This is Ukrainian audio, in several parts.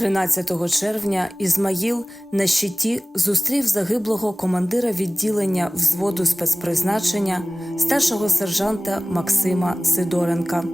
13 червня Ізмаїл на щиті зустрів загиблого командира відділення взводу спецпризначення старшого сержанта Максима Сидоренка.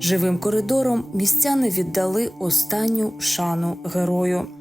Живим коридором містяни віддали останню шану герою. –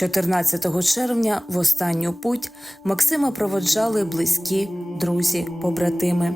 14 червня в останню путь Максима проводжали близькі друзі, побратими.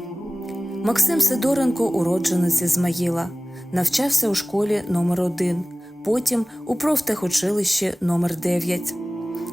Максим Сидоренко, уродженець Ізмаїла, навчався у школі номер 1 потім у профтехучилищі номер 9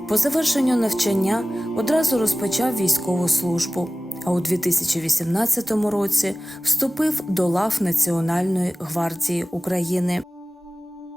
По завершенню навчання одразу розпочав військову службу, а у 2018 році вступив до лав Національної гвардії України.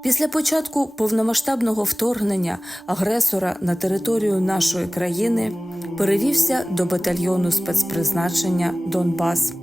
Після початку повномасштабного вторгнення агресора на територію нашої країни перевівся до батальйону спецпризначення Донбас.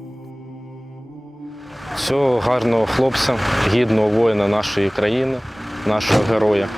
Цього гарного хлопця, гідного воїна нашої країни, нашого героя.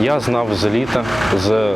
Я знав з літа, з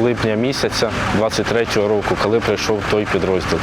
липня місяця 23-го року, коли прийшов той підрозділ.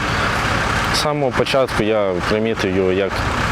З самого початку я примітив його як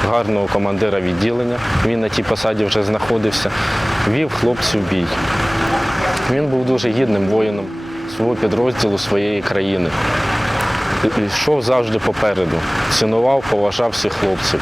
гарного командира відділення. Він на тій посаді вже знаходився, вів хлопців бій. Він був дуже гідним воїном свого підрозділу, своєї країни. Йшов завжди попереду, цінував, поважав всіх хлопців.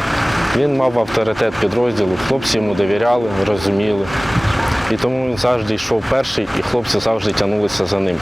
Він мав авторитет підрозділу, хлопці йому довіряли, розуміли. І тому він завжди йшов перший, і хлопці завжди тягнулися за ним.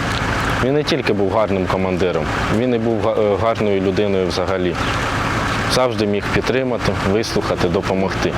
Він не тільки був гарним командиром, він і був е, гарною людиною взагалі. Завжди міг підтримати, вислухати, допомогти.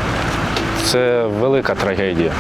Це велика трагедія,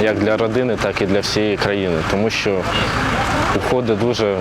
як для родини, так і для всієї країни, тому що уходить дуже,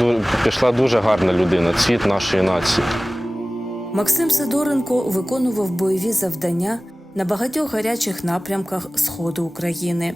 ду- пішла дуже гарна людина, цвіт нашої нації. Максим Сидоренко виконував бойові завдання на багатьох гарячих напрямках Сходу України,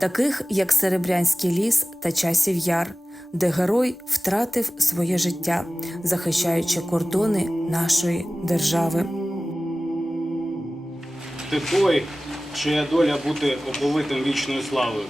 таких як Серебрянський ліс та Часів Яр, де герой втратив своє життя, захищаючи кордони нашої держави. Ти той, чия доля бути оповитим вічною славою.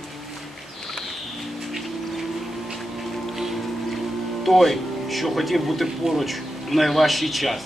Той, що хотів бути поруч в найважчий час.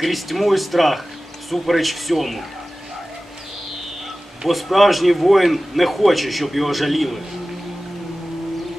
Крізь тьму і страх, супереч всьому. Бо справжній воїн не хоче, щоб його жаліли.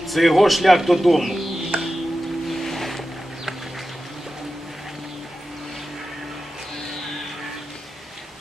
Це його шлях додому.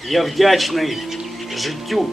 Я вдячний життю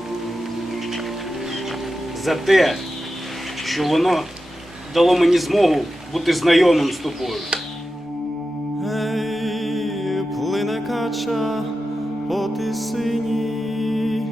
за те, що воно дало мені змогу бути знайомим з тобою. Кача по тисині,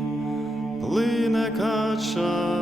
плине кача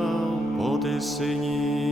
по тисині.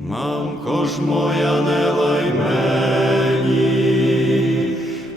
Мамко ж моя не лай мені,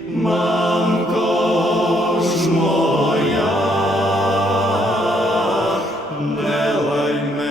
мамко ж моя, не лай.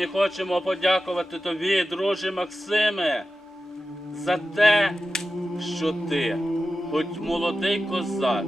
Сьогодні хочемо подякувати тобі, друже Максиме, за те, що ти, хоч молодий козак,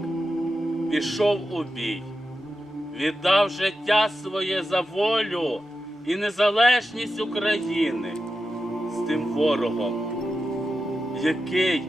пішов у бій, віддав життя своє за волю і незалежність України з тим ворогом, який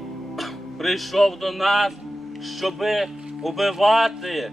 прийшов до нас, щоби убивати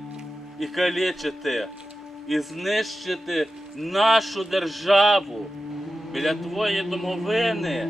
і калічити, і знищити нашу державу. Біля твоєї домовини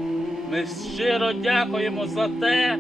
ми щиро дякуємо за те,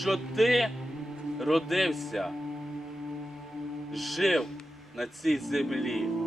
що ти родився, жив на цій землі.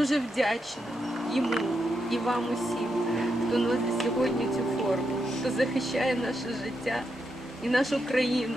Дуже вдячна йому і вам усім, хто носить сьогодні цю форму, хто захищає наше життя і нашу країну.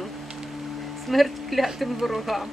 Смерть клятим ворогам.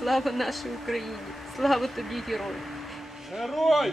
Слава нашій Україні! Слава тобі, герой! Герой!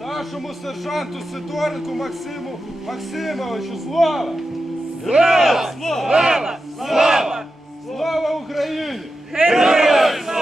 Нашому сержанту Сидоренку Максиму Максимовичу слава! Слава! Слава! Слава! Слава Україні! Героям слава! Слава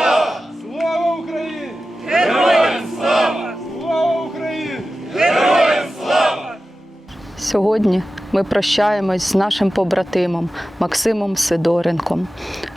Сьогодні ми прощаємось з нашим побратимом Максимом Сидоренком.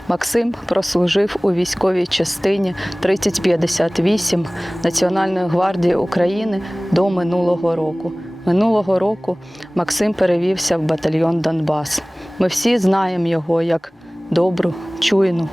Максим прослужив у військовій частині 3058 Національної гвардії України до минулого року. Минулого року Максим перевівся в батальйон Донбас. Ми всі знаємо його як добру, чуйну,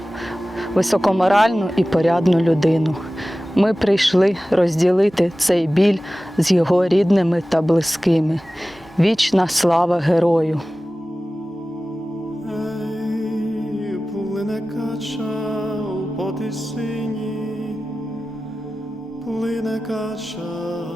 високоморальну і порядну людину. Ми прийшли розділити цей біль з його рідними та близькими. Вічна слава герою! Ей, плине кача по тисині, плине кача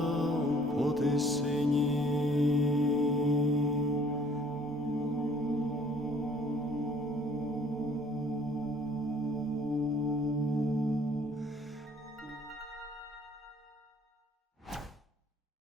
по тисині.